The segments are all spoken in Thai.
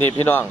นี่พี่น้อง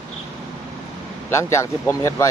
หลังจากที่ผมเฮ็ดไว้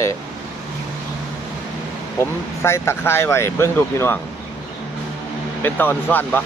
ผมใส่ตะไคร้ไว้เบิ่งดูพี่น้อง เป็นตอนซ่อนปะ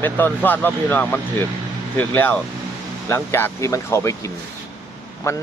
เป็นตอนซ่อนว่าพี่น้องมันถึกถึกแล้ว หลังจากที่มันเข้าไปกิน มัน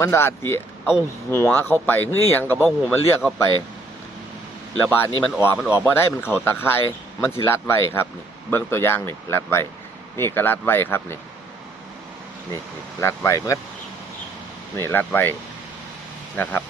มันอาจจะเอาหัวเข้าไปเงี้ยยังกับว่าหัวมันเรียกเข้าไปแล้วบานนี้มันออกมันออกบ่ได้มันเข่าตะไคร้มันสิรัดไว้ครับเบื้องตัวอย่างนี่รัดไว้ นี่ก็รัดไว้ครับนี่นี่รัดไว้เมื่อนี่รัดไว้นะครับ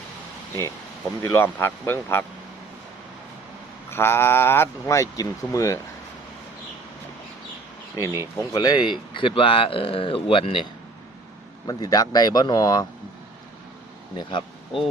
นี่ ผมจะล้อมพักเบื้องพักขาดห้อยกินทุมือนี่นี่ผมก็เลยคิดว่า เอออ้วนเนี่ยมันสิดักได้บ่นอเนี่ยครับ โอ้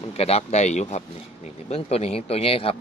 มันกระดักได้อยู่ครับนี่นี่เบื้องตัวนี้ตัวใหญ่ครับ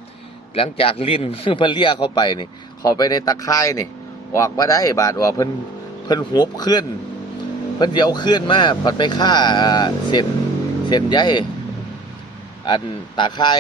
หลังจากลิ้นเพิ่นเลียเข้าไปนี่เข้าไปในตะไคร่นี่ ออกมาได้บาดออกเพิ่นเพิ่นหุบขึ้น เพิ่นเดียวขึ้นมาปัดไปฆ่าเส้นเส้นใยอันตาคร่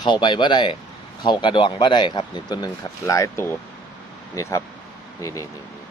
เข้าไปบ่ได้ เข้ากระดองบ่ได้ครับ นี่ตัวหนึ่งครับหลายตัวนี่ครับ นี่นี่นี่นี่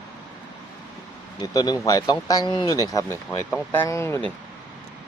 นี่ตัวหนึ่งหอยต้องแต่งอยู่นี่ครับนี่หอยต้องแต่งอยู่นี่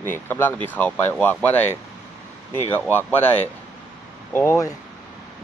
นี่กำลังที่เข้าไปออกบ่ได้นี่ก็ออกบ่ได้ โอ้ย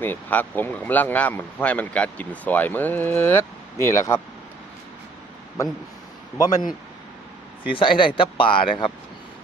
นี่พักผมกำลังง่ามมันห้อยมันกัดกินซอยเมืดนี่แหละครับ มันว่ามันสีใสได้แต่ป่านะครับ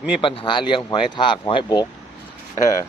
มีปัญหาเลี้ยงหอยทากหอยบก เออ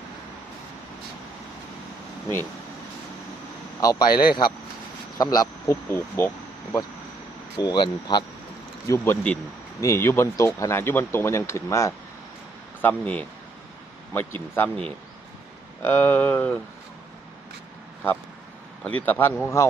นี่ เอาไปเลยครับสำหรับผู้ปลูกบกปลูกกันพักอยู่บนดิน นี่อยู่บนโต๊ะขนาดอยู่บนโต๊ะมันยังขึ้นมาก ซ้ำนี่มากินซ้ำนี่เออ ครับ ผลิตภัณฑ์ของเฮา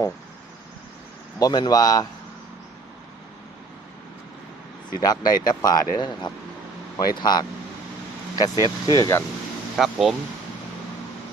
บ่แม่นว่าสิดักได้แต่ป่าเด้อครับ หอยทากกระเซ็ดคือกัน ครับผม